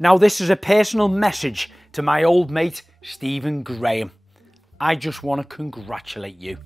Now, this is a personal message to my old mate, Stephen Graham. I just want to congratulate you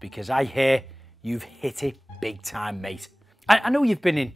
because I hear you've hit it big time, mate. I, I know you've been in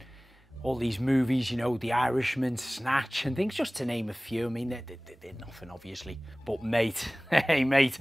all these movies, you know, The Irishman, Snatch, and things, just to name a few. I mean, they're, they're, they're nothing, obviously. But, mate, hey, mate,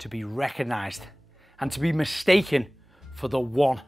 to be recognised and to be mistaken for the one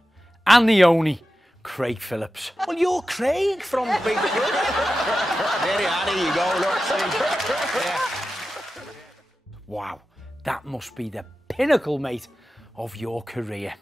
and the only Craig Phillips. Well, you're Craig from Big Brother. there you are, there you go, look, see. Yeah. Wow, that must be the pinnacle, mate, of your career.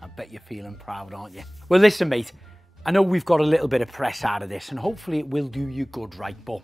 I bet you're feeling proud, aren't you? Well, listen, mate, I know we've got a little bit of press out of this, and hopefully it will do you good, right? But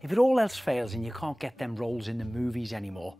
if it all else fails and you can't get them roles in the movies anymore,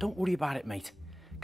don't worry about it, mate.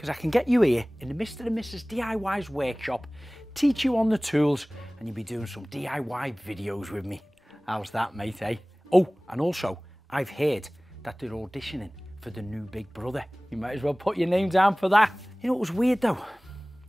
Because I can get you here in the Mr. and Mrs. DIY's workshop, teach you on the tools, and you'll be doing some DIY videos with me. How's that, mate, eh? Oh, and also, I've heard that they're auditioning for the new Big Brother. You might as well put your name down for that. You know, it was weird though.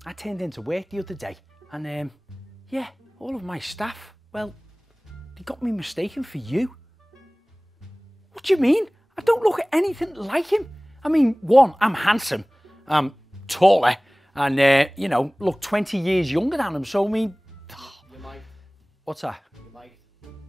I turned into work the other day, and um, yeah, all of my staff, well, they got me mistaken for you. What do you mean? I don't look at anything like him. I mean, one, I'm handsome, I'm taller, and, uh, you know, look 20 years younger than him. So, I mean, what's that?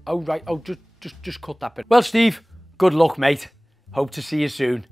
Oh, right. Oh, just, just, just cut that bit. Well, Steve, good luck, mate. Hope to see you soon.